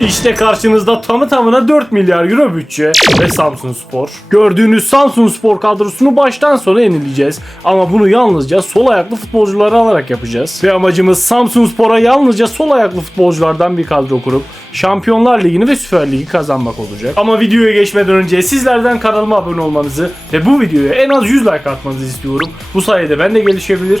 İşte karşınızda tamı tamına 4 milyar euro bütçe ve Samsun Spor. Gördüğünüz Samsun Spor kadrosunu baştan sona yenileyeceğiz. Ama bunu yalnızca sol ayaklı futbolcuları alarak yapacağız. Ve amacımız Samsun Spor'a yalnızca sol ayaklı futbolculardan bir kadro kurup Şampiyonlar Ligi'ni ve Süper Lig'i kazanmak olacak. Ama videoya geçmeden önce sizlerden kanalıma abone olmanızı ve bu videoya en az 100 like atmanızı istiyorum. Bu sayede ben de gelişebilir,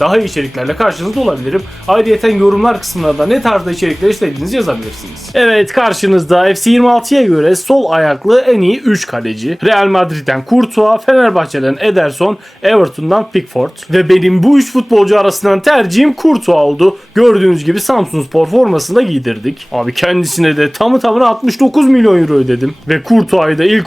daha iyi içeriklerle karşınızda olabilirim. Ayrıca yorumlar kısmına da ne tarzda içerikler istediğinizi yazabilirsiniz. Evet karşınızda FC26'ya göre sol ayaklı en iyi 3 kaleci. Real Madrid'den Courtois, Fenerbahçe'den Ederson, Everton'dan Pickford. Ve benim bu 3 futbolcu arasından tercihim Courtois oldu. Gördüğünüz gibi Samsun Spor formasını da giydirdik. Abi kendisine de tamı tamına 69 milyon euro ödedim. Ve Courtois'ı da ilk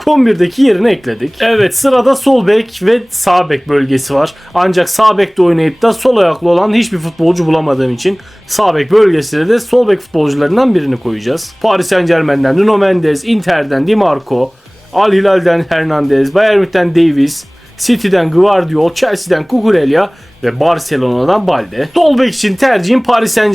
11'deki yerine ekledik. Evet sırada sol bek ve sağ bek bölgesi var. Ancak sağ bekte oynayıp da sol ayaklı olan hiçbir futbolcu bulamadığım için sağ bek bölgesine de sol bek futbolcularından birini koyacağız. Paris Saint Germain'den Nuno Mendes, Inter'den Di Marco, Al Hilal'den Hernandez, Bayern Münih'ten Davis, City'den Guardiol, Chelsea'den Cucurella ve Barcelona'dan Balde. Sol için tercihim Paris Saint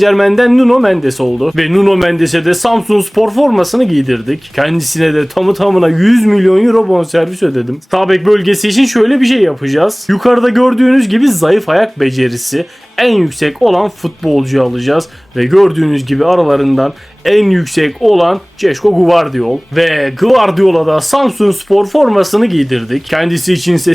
Germain'den Nuno Mendes oldu. Ve Nuno Mendes'e de Samsun Spor formasını giydirdik. Kendisine de tamı tamına 100 milyon euro bonservis ödedim. Sağ bölgesi için şöyle bir şey yapacağız. Yukarıda gördüğünüz gibi zayıf ayak becerisi en yüksek olan futbolcuyu alacağız. Ve gördüğünüz gibi aralarından en yüksek olan Ceşko Guardiol. Ve Guardiol'a da Samsun Spor formasını giydirdik. Kendisi için ise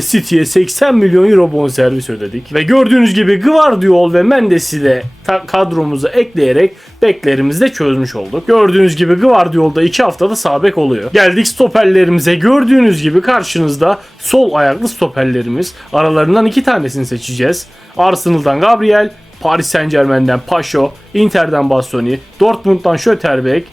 City'ye 80 milyon euro bonservis ödedik. Ve gördüğünüz gibi Guardiol ve Mendes'i de kadromuza ekleyerek beklerimizi de çözmüş olduk. Gördüğünüz gibi Guardiol'da 2 haftada sağ bek oluyor. Geldik stoperlerimize. Gördüğünüz gibi karşınızda sol ayaklı stoperlerimiz. Aralarından iki tanesini seçeceğiz. Arsenal'dan Gabriel, Paris Saint Germain'den Paşo, Inter'den Bastoni, Dortmund'dan Schöterbeck,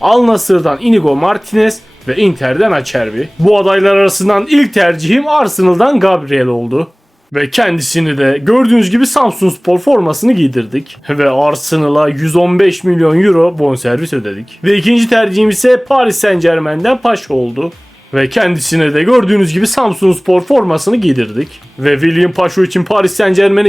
Al Nassr'dan Inigo Martinez ve Inter'den Acerbi. Bu adaylar arasından ilk tercihim Arsenal'dan Gabriel oldu. Ve kendisini de gördüğünüz gibi Samsun Spor formasını giydirdik. Ve Arsenal'a 115 milyon euro bonservis ödedik. Ve ikinci tercihim ise Paris Saint Germain'den Paşa oldu. Ve kendisine de gördüğünüz gibi Samsun Spor formasını giydirdik. Ve William Paşo için Paris Saint Germain'e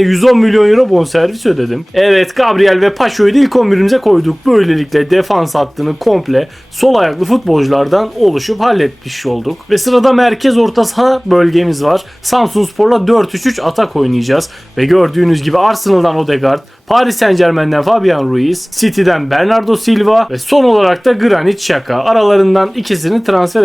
110 milyon euro bonservis ödedim. Evet Gabriel ve Paşo'yu da ilk 11'imize koyduk. Böylelikle defans hattını komple sol ayaklı futbolculardan oluşup halletmiş olduk. Ve sırada merkez orta saha bölgemiz var. Samsun Spor'la 4-3-3 atak oynayacağız. Ve gördüğünüz gibi Arsenal'dan Odegaard, Paris Saint Germain'den Fabian Ruiz, City'den Bernardo Silva ve son olarak da Granit Xhaka. Aralarından ikisini transfer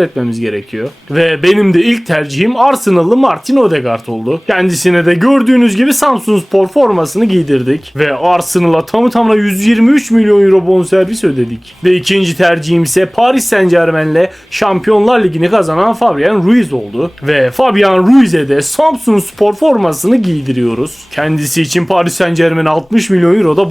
etmemiz gerekiyor. Ve benim de ilk tercihim Arsenal'lı Martin Odegaard oldu. Kendisine de gördüğünüz gibi Samsun Spor formasını giydirdik. Ve Arsenal'a tamı tamına 123 milyon euro bonservis ödedik. Ve ikinci tercihim ise Paris Saint Germain'le Şampiyonlar Ligi'ni kazanan Fabian Ruiz oldu. Ve Fabian Ruiz'e de Samsun Spor formasını giydiriyoruz. Kendisi için Paris Saint Germain'e 60 milyon euro da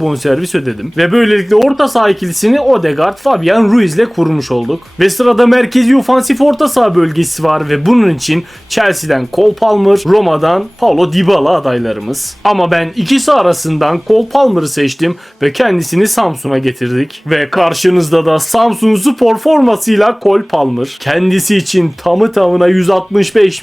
bonservis ödedim. Ve böylelikle orta saha ikilisini Odegaard, Fabian Ruiz ile kurmuş olduk. Ve sırada merkezi ofansif orta saha bölgesi var ve bunun için Chelsea'den Cole Palmer, Roma'dan Paulo Dybala adaylarımız. Ama ben ikisi arasından Cole Palmer'ı seçtim ve kendisini Samsun'a getirdik. Ve karşınızda da Samsun Spor formasıyla Cole Palmer. Kendisi için tamı tamına 165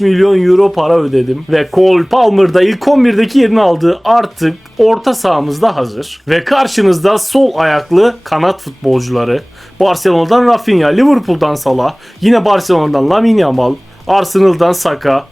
milyon euro para ödedim. Ve Cole Palmer da ilk 11'deki yerini aldı. Artık orta sahamızda hazır. Ve karşınızda sol ayaklı kanat futbolcuları. Barcelona'dan Rafinha, Liverpool'dan Salah, yine Barcelona'dan Lamine Yamal, Arsenal'dan Saka,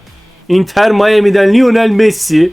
Inter Miami'den Lionel Messi,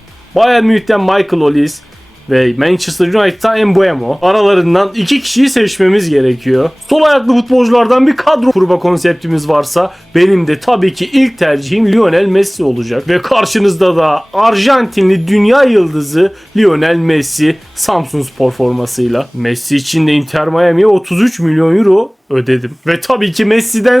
Bayern Münih'ten Michael Olise ve Manchester United'dan Embuemo. Aralarından iki kişiyi seçmemiz gerekiyor. Sol ayaklı futbolculardan bir kadro kurma konseptimiz varsa benim de tabii ki ilk tercihim Lionel Messi olacak. Ve karşınızda da Arjantinli dünya yıldızı Lionel Messi Samsun Spor formasıyla. Messi için de Inter Miami'ye 33 milyon euro ödedim. Ve tabii ki Messi'den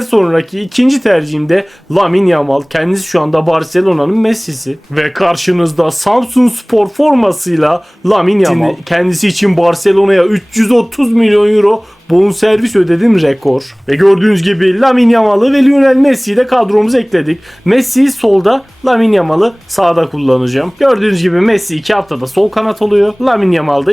sonraki ikinci tercihim de Lamine Yamal. Kendisi şu anda Barcelona'nın Messi'si. Ve karşınızda Samsun Spor formasıyla Lamine Yamal. Kendisi için Barcelona'ya 330 milyon euro bonservis ödedim rekor. Ve gördüğünüz gibi Lamine Yamal'ı ve Lionel Messi'yi de kadromuza ekledik. Messi'yi solda, Lamine Yamal'ı sağda kullanacağım. Gördüğünüz gibi Messi 2 haftada sol kanat oluyor. Lamine Yamal da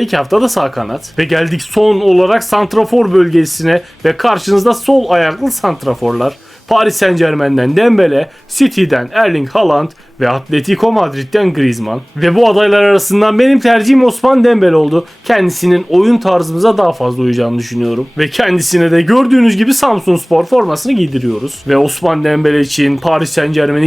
2 haftada sağ kanat. Ve geldik son olarak santrafor bölgesine ve karşınızda sol ayaklı santraforlar. Paris Saint Germain'den Dembele, City'den Erling Haaland ve Atletico Madrid'den Griezmann. Ve bu adaylar arasından benim tercihim Osman Dembele oldu. Kendisinin oyun tarzımıza daha fazla uyacağını düşünüyorum. Ve kendisine de gördüğünüz gibi Samsun Spor formasını giydiriyoruz. Ve Osman Dembele için Paris Saint Germain'e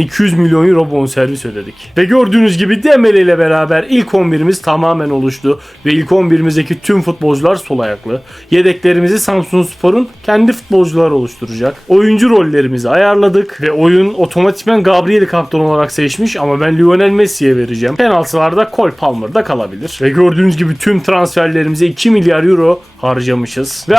200 milyon euro bonservis ödedik. Ve gördüğünüz gibi Dembele ile beraber ilk 11'imiz tamamen oluştu. Ve ilk 11'imizdeki tüm futbolcular sol ayaklı. Yedeklerimizi Samsun Spor'un kendi futbolcuları oluşturacak. Oyuncu rollerimizi ayarladık ve oyun otomatikman Gabriel'i kaptan olarak seçmiş ama ben Lionel Messi'ye vereceğim. Penaltılarda Cole Palmer'da kalabilir. Ve gördüğünüz gibi tüm transferlerimize 2 milyar euro harcamışız. Ve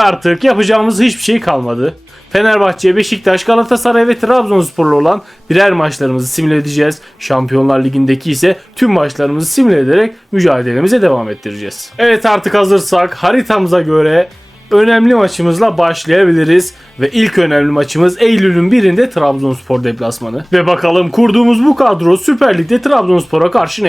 artık yapacağımız hiçbir şey kalmadı. Fenerbahçe, Beşiktaş, Galatasaray ve Trabzonspor'la olan birer maçlarımızı simüle edeceğiz. Şampiyonlar Ligi'ndeki ise tüm maçlarımızı simüle ederek mücadelemize devam ettireceğiz. Evet artık hazırsak haritamıza göre önemli maçımızla başlayabiliriz. Ve ilk önemli maçımız Eylül'ün birinde Trabzonspor deplasmanı. Ve bakalım kurduğumuz bu kadro Süper Lig'de Trabzonspor'a karşı ne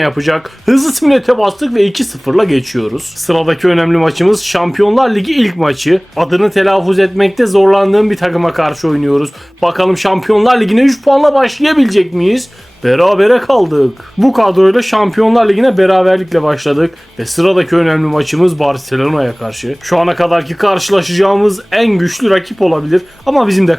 yapacak? Hızlı simülete bastık ve 2-0'la geçiyoruz. Sıradaki önemli maçımız Şampiyonlar Ligi ilk maçı. Adını telaffuz etmekte zorlandığım bir takıma karşı oynuyoruz. Bakalım Şampiyonlar Ligi'ne 3 puanla başlayabilecek miyiz? Berabere kaldık. Bu kadroyla Şampiyonlar Ligi'ne beraberlikle başladık ve sıradaki önemli maçımız Barcelona'ya karşı. Şu ana kadarki karşılaşacağımız en güçlü rakip olabilir ama bizim de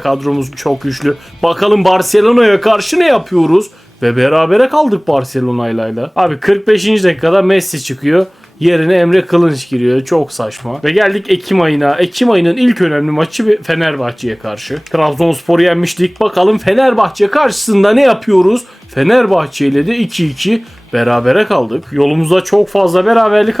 kadromuz çok güçlü. Bakalım Barcelona'ya karşı ne yapıyoruz? Ve berabere kaldık Barcelona'yla. Abi 45. dakikada Messi çıkıyor. Yerine Emre Kılınç giriyor. Çok saçma. Ve geldik Ekim ayına. Ekim ayının ilk önemli maçı Fenerbahçe'ye karşı. Trabzonspor'u yenmiştik. Bakalım Fenerbahçe karşısında ne yapıyoruz? Fenerbahçe ile de 2-2 berabere kaldık. Yolumuzda çok fazla beraberlik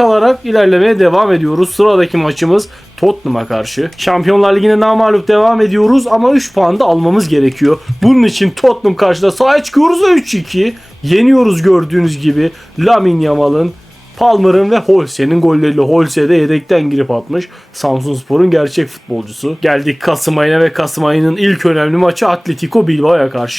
alarak ilerlemeye devam ediyoruz. Sıradaki maçımız Tottenham'a karşı. Şampiyonlar Ligi'ne namalup devam ediyoruz ama 3 puan da almamız gerekiyor. Bunun için Tottenham karşıda sahaya çıkıyoruz da 3-2. Yeniyoruz gördüğünüz gibi. Lamine Yamal'ın Palmer'ın ve Holse'nin golleriyle Holse de yedekten girip atmış. Samsunspor'un gerçek futbolcusu. Geldik Kasım ayına ve Kasım ayının ilk önemli maçı Atletico Bilbao'ya karşı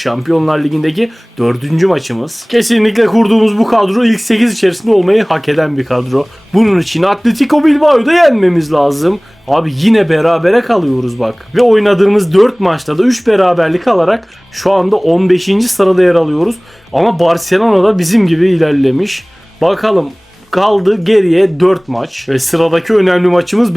Şampiyonlar Ligi'ndeki dördüncü maçımız. Kesinlikle kurduğumuz bu kadro ilk 8 içerisinde olmayı hak eden bir kadro. Bunun için Atletico Bilbao'yu da yenmemiz lazım. Abi yine berabere kalıyoruz bak. Ve oynadığımız 4 maçta da 3 beraberlik alarak şu anda 15. sırada yer alıyoruz. Ama Barcelona da bizim gibi ilerlemiş. Bakalım kaldı geriye 4 maç. Ve sıradaki önemli maçımız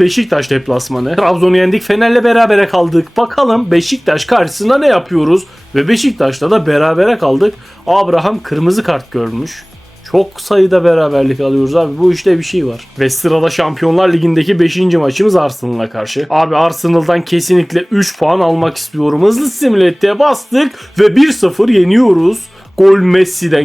Beşiktaş deplasmanı. Trabzon'u yendik Fener'le berabere kaldık. Bakalım Beşiktaş karşısında ne yapıyoruz? Ve Beşiktaş'ta da berabere kaldık. Abraham kırmızı kart görmüş. Çok sayıda beraberlik alıyoruz abi. Bu işte bir şey var. Ve sırada Şampiyonlar Ligi'ndeki 5. maçımız Arsenal'a karşı. Abi Arsenal'dan kesinlikle 3 puan almak istiyorum. Hızlı simülete bastık ve 1-0 yeniyoruz. Gol Messi'den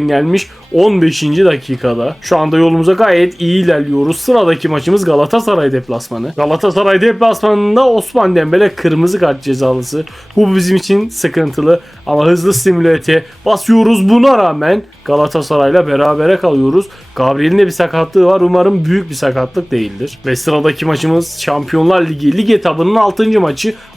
gelmiş 15. dakikada. Şu anda yolumuza gayet iyi ilerliyoruz. Sıradaki maçımız Galatasaray deplasmanı. Galatasaray deplasmanında Osman Dembele kırmızı kart cezalısı. Bu bizim için sıkıntılı ama hızlı simülete basıyoruz. Buna rağmen Galatasaray'la berabere kalıyoruz. Gabriel'in de bir sakatlığı var. Umarım büyük bir sakatlık değildir. Ve sıradaki maçımız Şampiyonlar Ligi lig etabının 6. maçı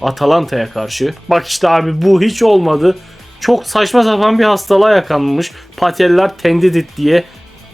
Atalanta'ya karşı. Bak işte abi bu hiç olmadı çok saçma sapan bir hastalığa yakalanmış. Patellar tendidit diye.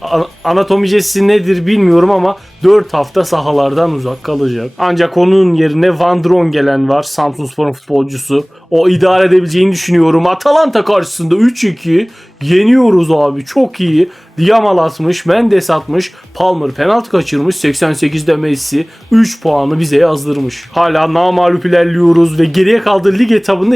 An- Anatomicesi nedir bilmiyorum ama 4 hafta sahalardan uzak kalacak. Ancak onun yerine Van Drongelen var. Samsunspor'un futbolcusu. O idare edebileceğini düşünüyorum. Atalanta karşısında 3-2 yeniyoruz abi. Çok iyi. Yamal atmış, Mendes atmış, Palmer penaltı kaçırmış, 88'de Messi 3 puanı bize yazdırmış. Hala namalup ilerliyoruz ve geriye kaldığı lig etabında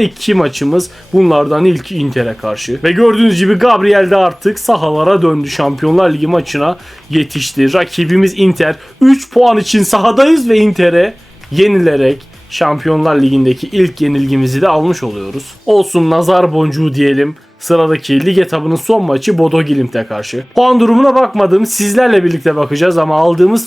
2 maçımız. Bunlardan ilki Inter'e karşı. Ve gördüğünüz gibi Gabriel de artık sahalara döndü. Şampiyonlar Ligi maçına yetişti. Rakibimiz Inter. 3 puan için sahadayız ve Inter'e yenilerek Şampiyonlar Ligi'ndeki ilk yenilgimizi de almış oluyoruz. Olsun nazar boncuğu diyelim. Sıradaki lig etabının son maçı Bodo Glimt'e karşı. Puan durumuna bakmadım. Sizlerle birlikte bakacağız ama aldığımız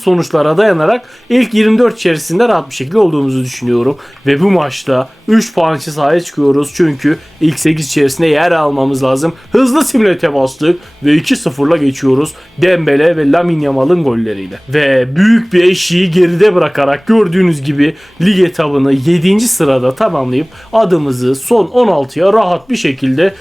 sonuçlara dayanarak ilk 24 içerisinde rahat bir şekilde olduğumuzu düşünüyorum. Ve bu maçta 3 puan için sahaya çıkıyoruz. Çünkü ilk 8 içerisinde yer almamız lazım. Hızlı simülete bastık ve 2-0'la geçiyoruz. Dembele ve Lamine Yamal'ın golleriyle. Ve büyük bir eşiği geride bırakarak gördüğünüz gibi lig etabını 7. sırada tamamlayıp adımızı son 16'ya rahat bir şekilde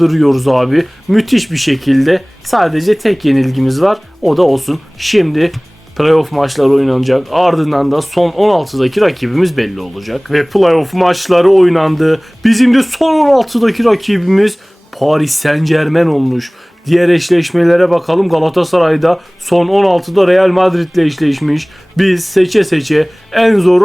yazdırıyoruz abi. Müthiş bir şekilde sadece tek yenilgimiz var. O da olsun. Şimdi playoff maçları oynanacak. Ardından da son 16'daki rakibimiz belli olacak. Ve playoff maçları oynandı. Bizim de son 16'daki rakibimiz Paris Saint Germain olmuş. Diğer eşleşmelere bakalım. Galatasaray'da son 16'da Real Madrid'le eşleşmiş. Biz seçe seçe en zor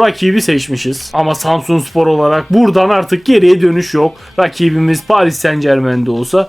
rakibi seçmişiz. Ama Samsun Spor olarak buradan artık geriye dönüş yok. Rakibimiz Paris Saint Germain'de olsa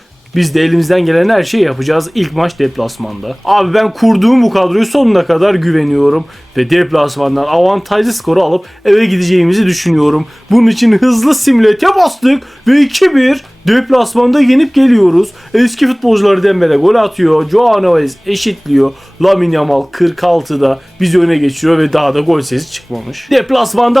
biz de elimizden gelen her şeyi yapacağız ilk maç deplasmanda. Abi ben kurduğum bu kadroyu sonuna kadar güveniyorum ve deplasmandan avantajlı skoru alıp eve gideceğimizi düşünüyorum. Bunun için hızlı simülete bastık ve 2-1 deplasmanda yenip geliyoruz. Eski futbolcuları Dembele gol atıyor. Joao Neves eşitliyor. Lamine Yamal 46'da bizi öne geçiriyor ve daha da gol sesi çıkmamış. Deplasmanda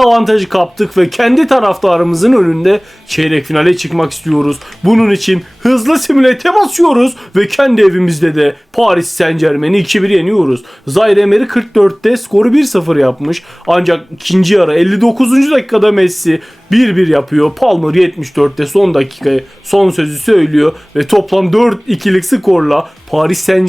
avantajı kaptık ve kendi taraftarımızın önünde çeyrek finale çıkmak istiyoruz. Bunun için hızlı simülete basıyoruz ve kendi evimizde de Paris Saint Germain'i 2-1 yeniyoruz. Zaire Emery 44'te skoru 1-0 yapmış. Ancak ikinci yarı 59. dakikada Messi 1-1 yapıyor. Palmer 74'te son dakikayı son sözü söylüyor ve toplam 4-2'lik skorla Paris Saint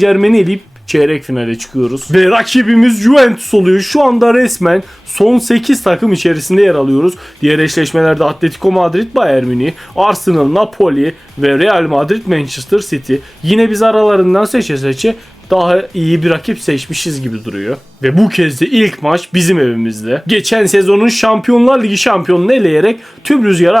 Germain'i eleyip çeyrek finale çıkıyoruz. Ve rakibimiz Juventus oluyor. Şu anda resmen son 8 takım içerisinde yer alıyoruz. Diğer eşleşmelerde Atletico Madrid, Bayern Münih, Arsenal, Napoli ve Real Madrid, Manchester City. Yine biz aralarından seçe seçe daha iyi bir rakip seçmişiz gibi duruyor. Ve bu kez de ilk maç bizim evimizde. Geçen sezonun Şampiyonlar Ligi şampiyonunu eleyerek tüm rüzgarı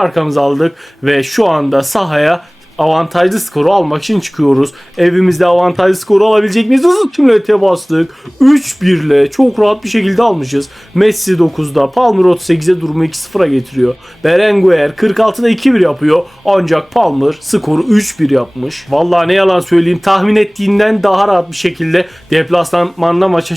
arkamıza aldık ve şu anda sahaya avantajlı skoru almak için çıkıyoruz. Evimizde avantajlı skoru alabilecek miyiz? Hızlı tümlete bastık. 3-1 ile çok rahat bir şekilde almışız. Messi 9'da, Palmer 38'e durumu 2-0'a getiriyor. Berenguer 46'da 2-1 yapıyor. Ancak Palmer skoru 3-1 yapmış. Vallahi ne yalan söyleyeyim tahmin ettiğinden daha rahat bir şekilde deplasmanda maça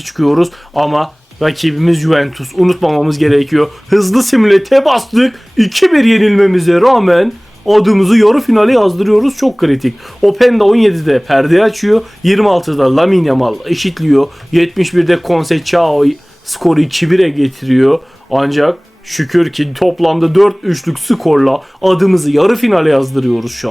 çıkıyoruz. Ama Rakibimiz Juventus. Unutmamamız gerekiyor. Hızlı simülete bastık. 2-1 yenilmemize rağmen adımızı yarı finale yazdırıyoruz. Çok kritik. Openda 17'de perde açıyor. 26'da Lamine Yamal eşitliyor. 71'de Conceição skoru 2-1'e getiriyor. Ancak Şükür ki toplamda 4-3'lük skorla adımızı yarı finale yazdırıyoruz şu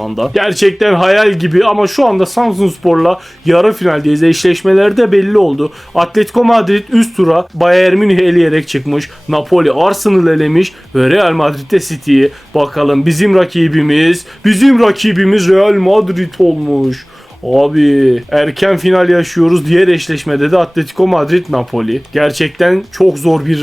anda. Gerçekten hayal gibi ama şu anda Samsun Spor'la yarı finaldeyiz. Eşleşmelerde belli oldu. Atletico Madrid üst tura Bayern Münih'i eleyerek çıkmış. Napoli Arsenal elemiş ve Real Madrid de City'yi. Bakalım bizim rakibimiz, bizim rakibimiz Real Madrid olmuş. Abi erken final yaşıyoruz. Diğer eşleşmede de Atletico Madrid Napoli. Gerçekten çok zor bir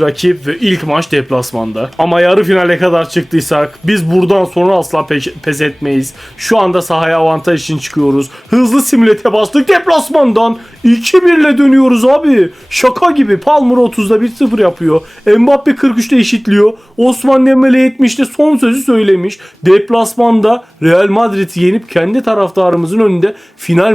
rakip ve ilk maç deplasmanda. Ama yarı finale kadar çıktıysak biz buradan sonra asla peş- pes etmeyiz. Şu anda sahaya avantaj için çıkıyoruz. Hızlı simülete bastık deplasmandan. 2-1 ile dönüyoruz abi. Şaka gibi. Palmer 30'da 1-0 yapıyor. Mbappe 43'te eşitliyor. Osman Dembele 70'te son sözü söylemiş. Deplasmanda Real Madrid'i yenip kendi taraftarımızın önünde final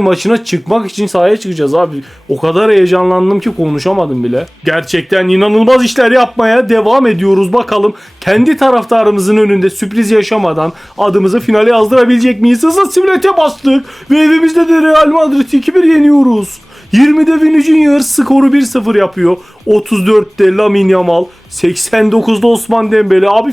maçına çıkmak için sahaya çıkacağız abi. O kadar heyecanlandım ki konuşamadım bile. Gerçekten inanılmaz işler yapmaya devam ediyoruz. Bakalım kendi taraftarımızın önünde sürpriz yaşamadan adımızı finale yazdırabilecek miyiz? Hızlı simülete bastık ve evimizde de Real Madrid'i 2-1 yeniyoruz. 20'de Vini skoru 1-0 yapıyor. 34'te Lamine Yamal, 89'da Osman Dembele. Abi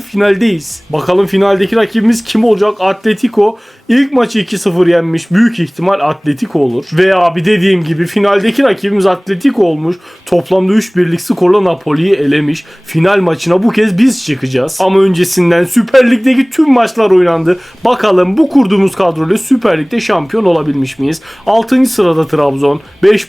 finaldeyiz. Bakalım finaldeki rakibimiz kim olacak? Atletico ilk maçı 2-0 yenmiş. Büyük ihtimal Atletico olur. Ve abi dediğim gibi finaldeki rakibimiz Atletico olmuş. Toplamda 3 birlik skorla Napoli'yi elemiş. Final maçına bu kez biz çıkacağız. Ama öncesinden Süper Lig'deki tüm maçlar oynandı. Bakalım bu kurduğumuz kadroyla Süper Lig'de şampiyon olabilmiş miyiz? 6. sırada Trabzon, 5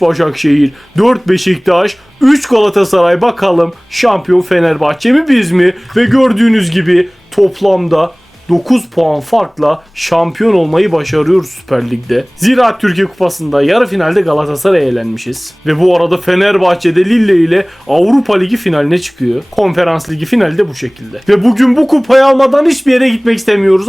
Başakşehir, 4 Beşiktaş, 3 Galatasaray bakalım şampiyon Fenerbahçe mi biz mi? Ve gördüğünüz gibi toplamda 9 puan farkla şampiyon olmayı başarıyoruz Süper Lig'de. Zira Türkiye Kupası'nda yarı finalde Galatasaray'a elenmişiz. Ve bu arada Fenerbahçe'de Lille ile Avrupa Ligi finaline çıkıyor. Konferans Ligi finalde bu şekilde. Ve bugün bu kupayı almadan hiçbir yere gitmek istemiyoruz.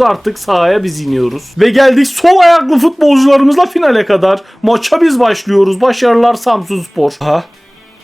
Artık sahaya biz iniyoruz. Ve geldik sol ayaklı futbolcularımızla finale kadar. Maça biz başlıyoruz. Başarılar Samsun Spor. Ha?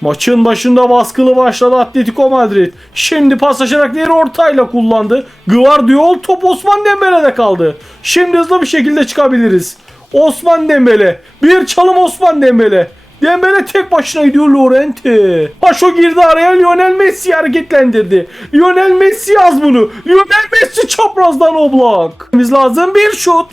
Maçın başında baskılı başladı Atletico Madrid. Şimdi paslaşarak diğer ortayla kullandı. Guardiol top Osman Dembele'de kaldı. Şimdi hızlı bir şekilde çıkabiliriz. Osman Dembele. Bir çalım Osman Dembele. Dembele tek başına gidiyor Lorente. Paşo girdi araya Lionel Messi hareketlendirdi. Lionel Messi yaz bunu. Lionel Messi çaprazdan oblak. Biz lazım bir şut.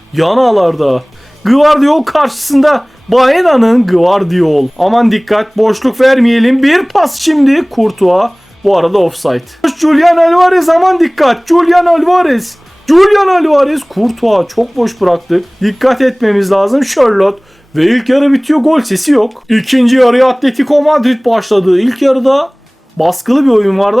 Yan ağlarda. Guardiol karşısında Baena'nın Guardiol. Aman dikkat boşluk vermeyelim. Bir pas şimdi Courtois. Bu arada offside. Julian Alvarez aman dikkat. Julian Alvarez. Julian Alvarez Courtois çok boş bıraktık. Dikkat etmemiz lazım. Charlotte ve ilk yarı bitiyor gol sesi yok. İkinci yarıya Atletico Madrid başladı. İlk yarıda baskılı bir oyun vardı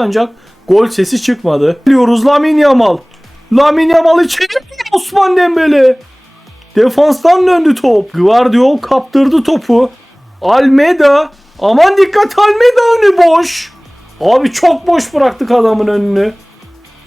ancak gol sesi çıkmadı. Biliyoruz Lamine Yamal. Lamine Yamal içeri Osman Dembele. Defanstan döndü top. Guardiol kaptırdı topu. Almeida. Aman dikkat Almeida önü boş. Abi çok boş bıraktık adamın önünü.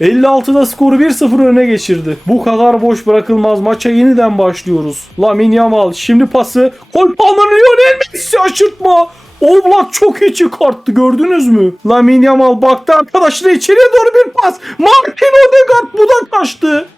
56'da skoru 1-0 öne geçirdi. Bu kadar boş bırakılmaz. Maça yeniden başlıyoruz. Lamine Yamal şimdi pası. Kol Palmer Lionel Messi aşırtma. Oblak çok iyi çıkarttı gördünüz mü? Lamine Yamal baktı arkadaşına içeriye doğru bir pas. Martin Odegaard bu da kaçtı.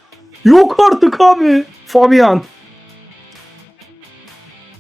Yok artık abi. Fabian.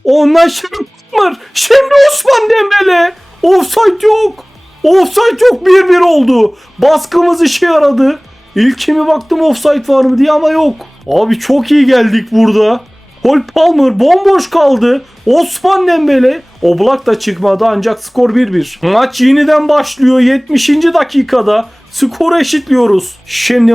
Ondan şimdi Palmer. Şimdi Osman Dembele. Offside yok. Offside yok 1-1 oldu. Baskımız işe yaradı. İlkime baktım offside var mı diye ama yok. Abi çok iyi geldik burada. Cole Palmer bomboş kaldı. Osman Dembele. Oblak da çıkmadı ancak skor 1-1. Maç yeniden başlıyor 70. dakikada. Skoru eşitliyoruz. Şimdi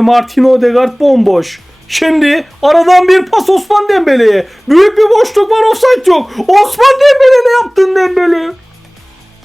Martin Odegaard bomboş. Şimdi aradan bir pas Osman Dembele'ye. Büyük bir boşluk var offside yok. Osman Dembele ne yaptın Dembele?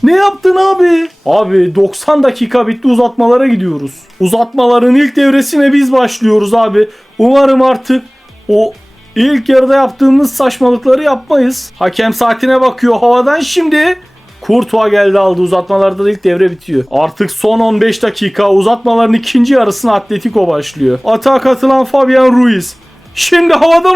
Ne yaptın abi? Abi 90 dakika bitti uzatmalara gidiyoruz. Uzatmaların ilk devresine biz başlıyoruz abi. Umarım artık o ilk yarıda yaptığımız saçmalıkları yapmayız. Hakem saatine bakıyor havadan şimdi. Kurtuğa geldi aldı uzatmalarda da ilk devre bitiyor. Artık son 15 dakika uzatmaların ikinci yarısına Atletico başlıyor. Atağa katılan Fabian Ruiz. Şimdi havadan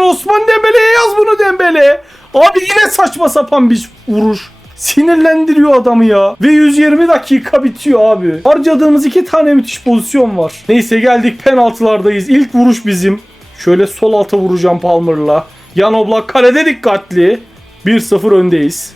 Osman Dembele'ye yaz bunu Dembele. Abi yine saçma sapan bir vuruş. Sinirlendiriyor adamı ya. Ve 120 dakika bitiyor abi. Harcadığımız iki tane müthiş pozisyon var. Neyse geldik penaltılardayız. İlk vuruş bizim. Şöyle sol alta vuracağım Palmer'la. Yan Oblak kalede dikkatli. 1-0 öndeyiz.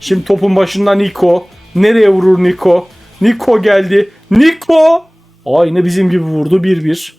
Şimdi topun başında Niko. Nereye vurur Niko? Niko geldi. Niko! Aynı bizim gibi vurdu 1-1.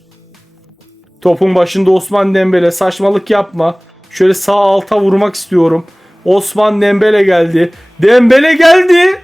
Topun başında Osman Dembele saçmalık yapma. Şöyle sağ alta vurmak istiyorum. Osman Dembele geldi. Dembele geldi.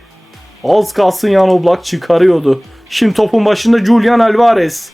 Az kalsın Yan Oblak çıkarıyordu. Şimdi topun başında Julian Alvarez.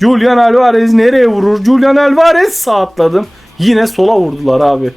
Julian Alvarez nereye vurur? Julian Alvarez sağ atladım. Yine sola vurdular abi.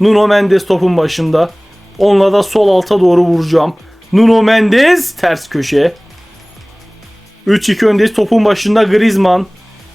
Nuno Mendes topun başında. Onunla da sol alta doğru vuracağım. Nuno Mendes ters köşe. 3-2 öndeyiz topun başında Griezmann.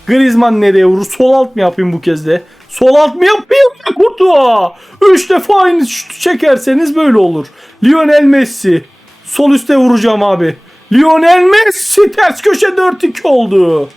Griezmann nereye vurur? Sol alt mı yapayım bu kez de? Sol alt mı yapayım? Kurtuğa. 3 defa aynı şutu çekerseniz böyle olur. Lionel Messi. Sol üste vuracağım abi. Lionel Messi ters köşe 4-2 oldu.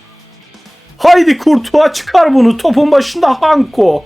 Haydi Kurtuğa çıkar bunu. Topun başında Hanko.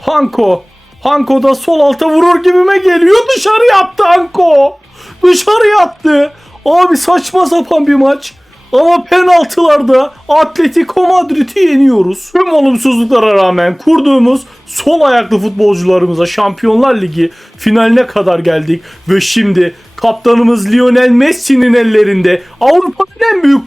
Hanko. Hanko da sol alta vurur gibime geliyor. Dışarı yaptı Hanko. Dışarı yaptı. Abi saçma sapan bir maç. Ama penaltılarda Atletico Madrid'i yeniyoruz. Tüm olumsuzluklara rağmen kurduğumuz sol ayaklı futbolcularımıza Şampiyonlar Ligi finaline kadar geldik. Ve şimdi kaptanımız Lionel Messi'nin ellerinde Avrupa'nın en büyük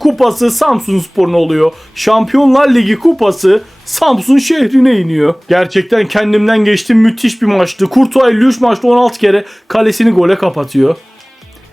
kupası Samsun Spor'un oluyor. Şampiyonlar Ligi kupası Samsun şehrine iniyor. Gerçekten kendimden geçtim müthiş bir maçtı. Kurtuğa 53 maçta 16 kere kalesini gole kapatıyor.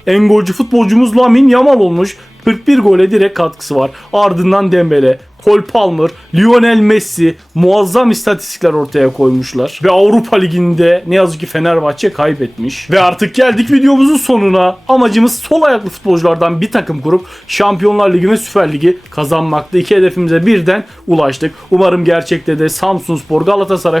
En golcü futbolcumuz Lamine Yamal olmuş. 41 gole direkt katkısı var. Ardından Dembele, Cole Palmer, Lionel Messi muazzam istatistikler ortaya koymuşlar. Ve Avrupa Ligi'nde ne yazık ki Fenerbahçe kaybetmiş. Ve artık geldik videomuzun sonuna. Amacımız sol ayaklı futbolculardan bir takım kurup Şampiyonlar Ligi ve Süper Ligi kazanmakta. İki hedefimize birden ulaştık. Umarım gerçekte de Samsunspor, Galatasaray,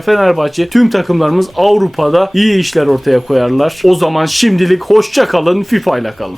Fenerbahçe tüm takımlarımız Avrupa'da iyi işler ortaya koyarlar. O zaman şimdilik hoşça kalın, FIFA ile kalın.